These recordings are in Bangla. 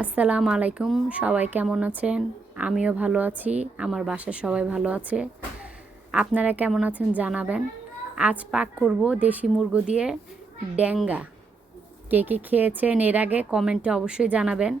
আসসালামু আলাইকুম, সবাই কেমন আছেন? আমিও ভালো আছি, আমার বাসার সবাই ভালো আছে। আপনারা কেমন আছেন জানাবেন। আজ পাক করব দেশি মুরগো দিয়ে ড্যাঙ্গা। কে কে খেয়েছেন এর আগে কমেন্টে অবশ্যই জানাবেন।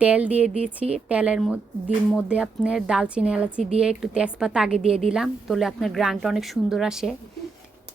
তেল দিয়ে দিয়েছি, তেলের মধ্যে মধ্যে আপনার দালচিনি, এলাচি দিয়ে একটু তেজপাতা আগে দিয়ে দিলাম, তাহলে আপনার গ্রানটা অনেক সুন্দর আসে।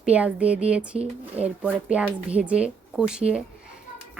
পেঁয়াজ দিয়ে দিয়েছি, এরপরে পেঁয়াজ ভেজে কষিয়ে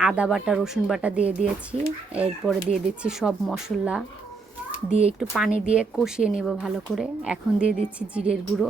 আদা বাটা, রসুন বাটা দিয়ে দিয়েছি। এরপরে দিয়ে দিচ্ছি সব মশলা। দিয়ে একটু পানি দিয়ে কষিয়ে নেব ভালো করে। এখন দিয়ে দিচ্ছি জিরের গুঁড়ো।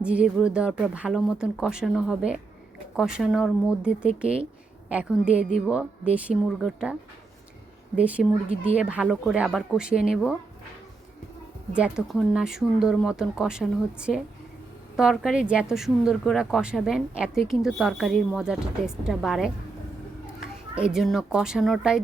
জিরে গুঁড়ো দেওয়ার পর ভালো মতন কষানো হবে। কষানোর মধ্যে থেকেই এখন দিয়ে দিব দেশি মুরগোটা। দেশি মুরগি দিয়ে ভালো করে আবার কষিয়ে নেব। যতক্ষণ না সুন্দর মতন কষানো হচ্ছে। তরকারি যত সুন্দর করে কষাবেন, এতই কিন্তু তরকারির মজাটা, টেস্টটা বাড়ে। এই জন্য কষানোটাই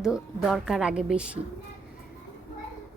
দরকার আগে বেশি।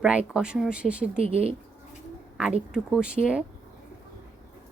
প্রায় কষানোর শেষের দিকেই আর একটু কষিয়ে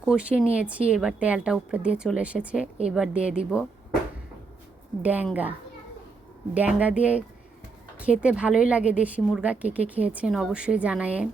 কষিয়ে নিয়েছি, এবার তেলটা উপরে দিয়ে চলে এসেছে, এবার দিয়ে দিব ড্যাঙ্গা। ড্যাঙ্গা দিয়ে খেতে ভালোই লাগে দেশি মুরগা, কে কে খেয়েছেন অবশ্যই জানায়েন।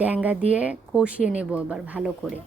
ড্যাঙ্গা দিয়ে কষিয়ে নেব এবার ভালো করে।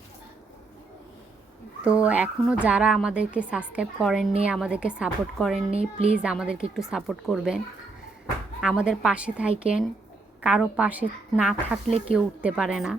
তো এখনও যারা আমাদেরকে সাবস্ক্রাইব করেননি, আমাদেরকে সাপোর্ট করেননি প্লিজ আমাদেরকে একটু সাপোর্ট করবেন। আমাদের পাশে থাকেন, কারও পাশে না থাকলে কেউ উঠতে পারে না।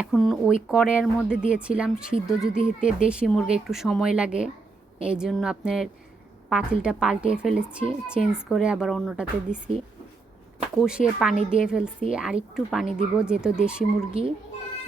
এখন ওই কড়াইয়ের মধ্যে দিয়েছিলাম সিদ্ধ যদি হতে দেশি মুরগি, একটু সময় লাগে। এই জন্য আপনার পাতিলটা পাল্টিয়ে ফেলেছি চেঞ্জ করে আবার অন্যটাতে দিছি। কষিয়ে পানি দিয়ে ফেলছি, আর একটু পানি দিব যেহেতু দেশি মুরগি,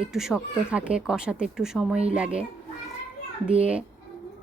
একটু শক্ত থাকে, কষাতে একটু সময়ই লাগে। দিয়ে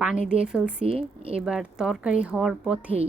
পানি দিয়ে ফেলছি, এবার তরকারি হওয়ার পথেই।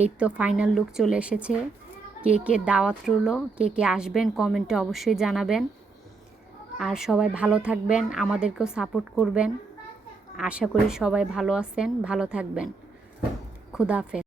এই তো ফাইনাল লুক চলে এসেছে। কে কে দাওয়াত রইল, কে কে আসবেন কমেন্টে অবশ্যই জানাবেন। আর সবাই ভালো থাকবেন, আমাদেরকেও সাপোর্ট করবেন। আশা করি সবাই ভালো আছেন, ভালো থাকবেন। খুদাফেজ